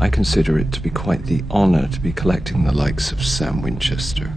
I consider it to be quite the honor to be collecting the likes of Sam Winchester.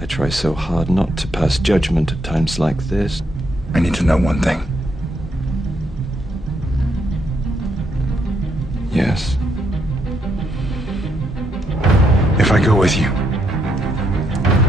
I try so hard not to pass judgment at times like this. I need to know one thing. Yes. If I go with you,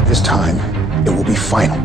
This time, it will be final.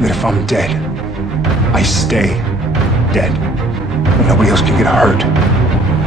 that if I'm dead, I stay dead. And nobody else can get hurt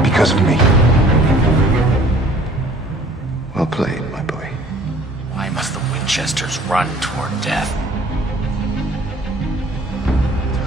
because of me. Well played, my boy. Why must the Winchesters run toward death?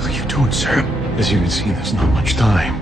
What are you doing, sir? As you can see, there's not much time.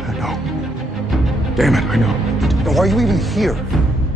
I know. Damn it, I know. Then why are you even here?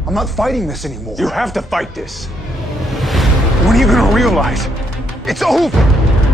I'm not fighting this anymore. You have to fight this. When are you gonna realize it's over?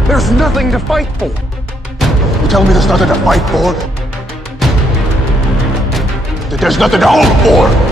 There's nothing to fight for. Telling me there's nothing to fight for? That there's nothing to hope for.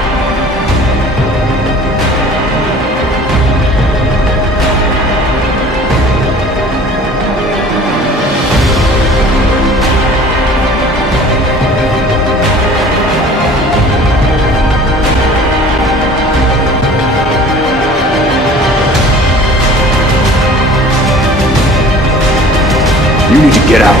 You need to get out.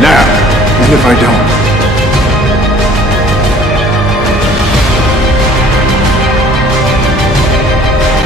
Now. And if I don't?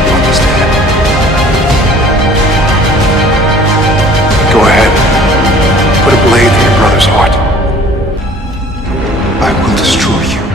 You understand? Go ahead. Put a blade in your brother's heart. I will destroy you.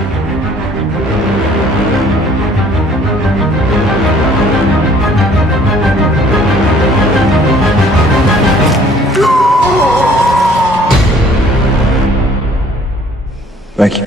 Thank you.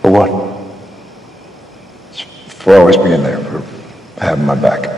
For what? For always being there, for having my back.